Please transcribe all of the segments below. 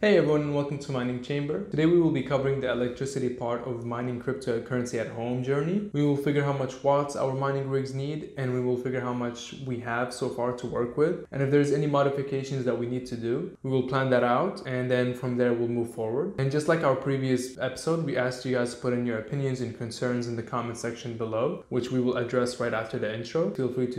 Hey everyone and welcome to Mining Chamber. Today we will be covering the electricity part of mining cryptocurrency at home journey. We will figure how much watts our mining rigs need and we will figure how much we have so far to work with. And if there's any modifications that we need to do, we will plan that out and then from there we'll move forward. And just like our previous episode, we asked you guys to put in your opinions and concerns in the comment section below, which we will address right after the intro. Feel free to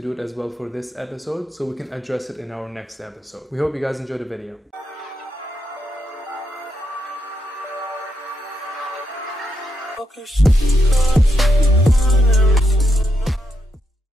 do it as well for this episode so we can address it in our next episode. We hope you guys enjoy the video.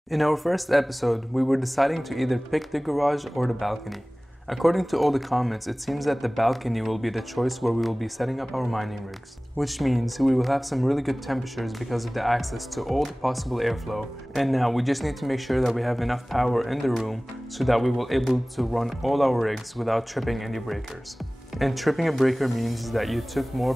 In our first episode, we were deciding to either pick the garage or the balcony. According to all the comments, it seems that the balcony will be the choice where we will be setting up our mining rigs, which means we will have some really good temperatures because of the access to all the possible airflow. And now we just need to make sure that we have enough power in the room so that we will able to run all our rigs without tripping any breakers. And tripping a breaker means that you took more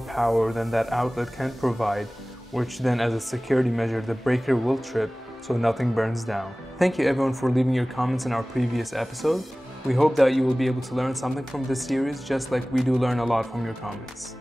power than that outlet can provide, which then as a security measure, the breaker will trip so nothing burns down. Thank you everyone for leaving your comments in our previous episode. We hope that you will be able to learn something from this series just like we do learn a lot from your comments.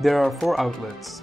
There are four outlets.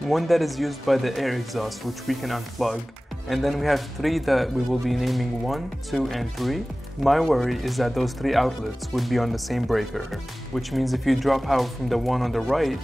One that is used by the air exhaust which we can unplug and then we have three that we will be naming 1, 2 and 3 my worry is that those three outlets would be on the same breaker, which means if you drop power from the one on the right,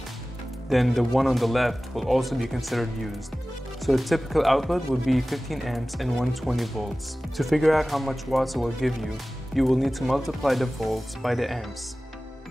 then the one on the left will also be considered used. So a typical outlet would be 15 amps and 120 volts. To figure out how much watts it will give you, you will need to multiply the volts by the amps,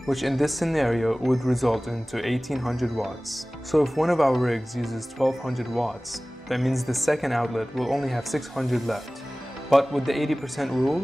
which in this scenario would result into 1800 watts. So if one of our rigs uses 1200 watts, that means the second outlet will only have 600 left. But with the 80% rule,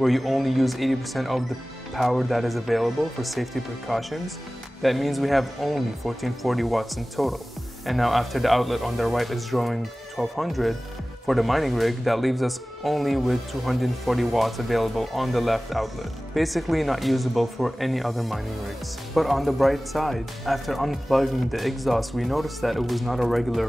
where you only use 80% of the power that is available for safety precautions, that means we have only 1440 watts in total. And now after the outlet on the right is drawing 1200, for the mining rig, that leaves us only with 240 watts available on the left outlet. Basically not usable for any other mining rigs. But on the bright side, after unplugging the exhaust, we noticed that it was not a regular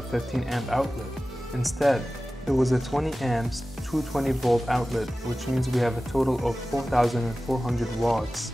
15 amp outlet. Instead, it was a 20 amps 220 volt outlet, which means we have a total of 4,400 watts.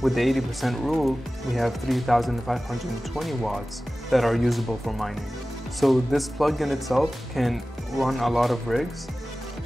With the 80% rule, we have 3,520 watts that are usable for mining. So this plug in itself can run a lot of rigs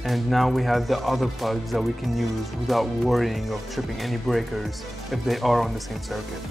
and now we have the other plugs that we can use without worrying of tripping any breakers if they are on the same circuit.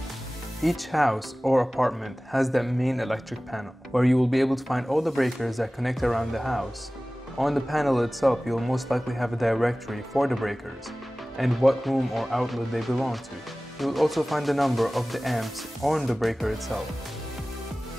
Each house or apartment has that main electric panel where you will be able to find all the breakers that connect around the house on the panel itself, you'll most likely have a directory for the breakers and what room or outlet they belong to. You'll also find the number of the amps on the breaker itself.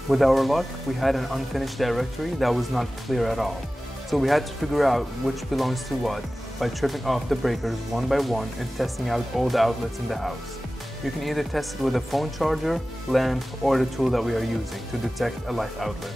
With our luck, we had an unfinished directory that was not clear at all. So we had to figure out which belongs to what by tripping off the breakers one by one and testing out all the outlets in the house. You can either test it with a phone charger, lamp, or the tool that we are using to detect a live outlet.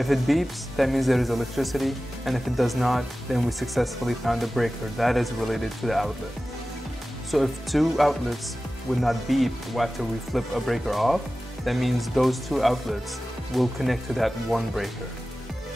If it beeps, that means there is electricity, and if it does not, then we successfully found a breaker that is related to the outlet. So if two outlets would not beep after we flip a breaker off, that means those two outlets will connect to that one breaker.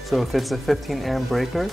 So if it's a 15 amp breaker,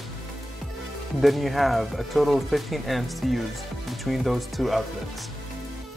then you have a total of 15 amps to use between those two outlets.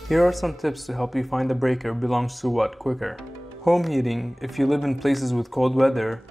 Here are some tips to help you find the breaker belongs to what quicker. Home heating, if you live in places with cold weather,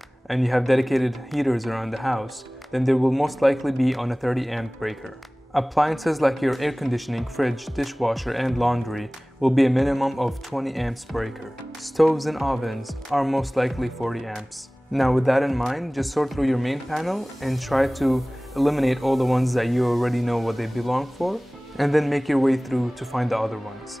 and you have dedicated heaters around the house, then they will most likely be on a 30 amp breaker. Appliances like your air conditioning, fridge, dishwasher, and laundry will be a minimum of 20 amps breaker. Stoves and ovens are most likely 40 amps. Now with that in mind, just sort through your main panel and try to eliminate all the ones that you already know what they belong for and then make your way through to find the other ones.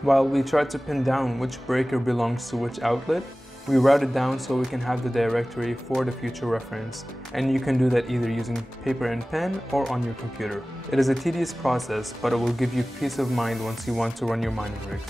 While we try to pin down which breaker belongs to which outlet, we route it down so we can have the directory for the future reference, and you can do that either using paper and pen or on your computer. It is a tedious process, but it will give you peace of mind once you want to run your mining rig.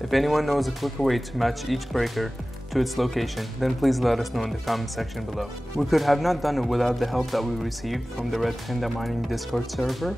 If anyone knows a quicker way to match each breaker to its location, then please let us know in the comment section below. We could have not done it without the help that we received from the Red Panda Mining Discord server.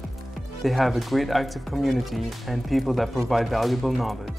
They have a great active community and people that provide valuable knowledge.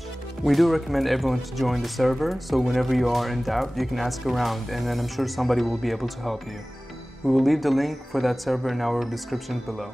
We do recommend everyone to join the server, so whenever you are in doubt, you can ask around and then I'm sure somebody will be able to help you. We will leave the link for that server in our description below.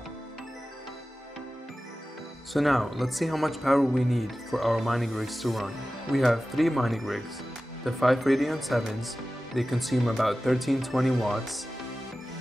So now, let's see how much power we need for our mining rigs to run. We have three mining rigs. The 5 Radeon 7s, they consume about 1320 watts.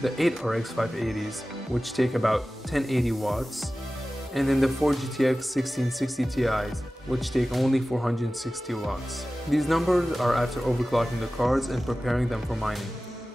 The 8 RX 580s, which take about 1080 watts. And then the 4 GTX 1660 Ti's, which take only 460 watts. These numbers are after overclocking the cards and preparing them for mining,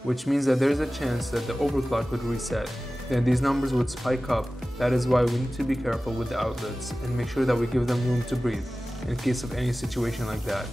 which means that there's a chance that the overclock would reset. Then these numbers would spike up, that is why we need to be careful with the outlets and make sure that we give them room to breathe in case of any situation like that.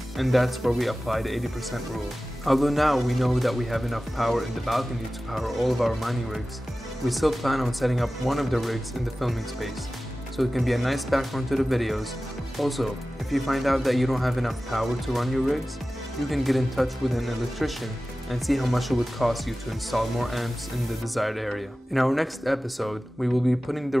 And that's where we apply the 80% rule. Although now we know that we have enough power in the balcony to power all of our mining rigs, we still plan on setting up one of the rigs in the filming space so it can be a nice background to the videos. Also, if you find out that you don't have enough power to run your rigs, you can get in touch with an electrician and see how much it would cost you to install more amps in the desired area. In our next episode, we will be putting the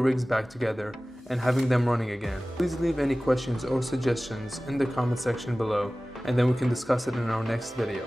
rigs back together and having them running again. Please leave any questions or suggestions in the comment section below and then we can discuss it in our next video.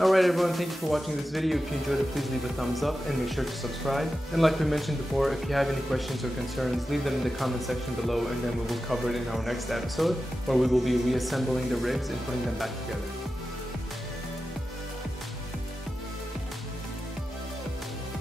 Alright everyone, thank you for watching this video. If you enjoyed it, please leave a thumbs up and make sure to subscribe. And like we mentioned before, if you have any questions or concerns, leave them in the comment section below and then we will cover it in our next episode where we will be reassembling the rigs and putting them back together.